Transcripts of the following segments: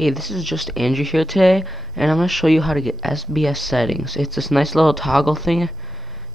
Hey, this is just Andrew here today, and I'm going to show you how to get SBS settings. It's this nice little toggle thing.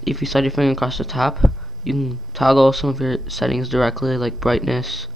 If you slide your finger across the top, you can toggle some of your settings directly, like brightness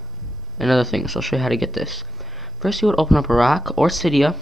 and other things. I'll show you how to get this. First, you would open up a rock or Cydia.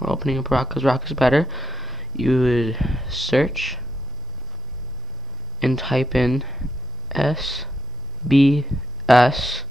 We're opening up rock because rock is better. You would search and type in S B S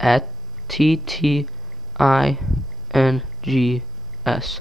at T T I N G S.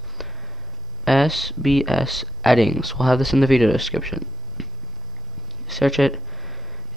SBS Eddings. We'll have this in the video description. Search it.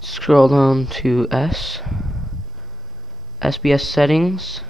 Scroll down to S. SBS settings.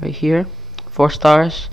Right here. Four stars.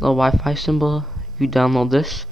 Little Wi-Fi symbol. You download this.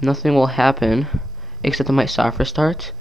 Nothing will happen except it might soft restart.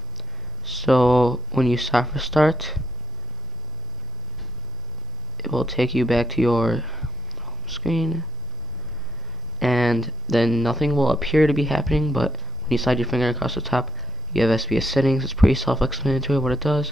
So when you soft restart, it will take you back to your home screen. And then nothing will appear to be happening but when you slide your finger across the top you have SBS settings. It's pretty self-explanatory what it does.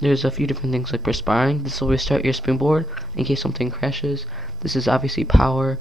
There's a few different things like respring this will restart your springboard in case something crashes. This is obviously power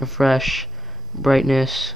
refresh brightness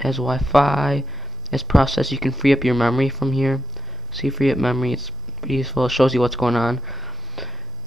as Wi-Fi as process. You can free up your memory from here. See free up memory it's pretty useful. It shows you what's going on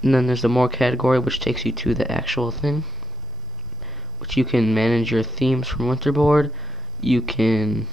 and then there's the more category which takes you to the actual thing which you can manage your themes from winterboard you can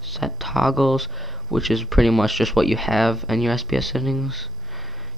set toggles which is pretty much just what you have in your SBS settings.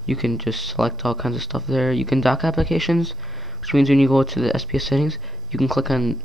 You can just select all kinds of stuff there. You can dock applications which means when you go to the SBS settings you can click on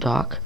dock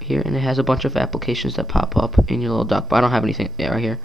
here and it has a bunch of applications that pop up in your little dock but I don't have anything right here.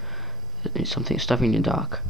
Something stuff in your dock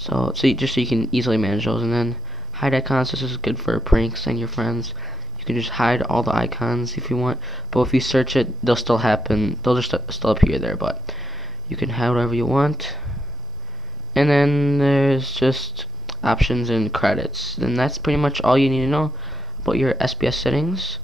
so, so you, just so you can easily manage those. And then hide icons. This is good for pranks and your friends. You can just hide all the icons if you want. But if you search it, they'll still happen. They'll just still appear there. But you can hide whatever you want. And then there's just options and credits. And that's pretty much all you need to know about your SBS settings.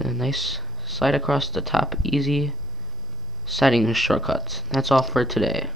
a nice slide across the top, easy settings shortcuts. That's all for today.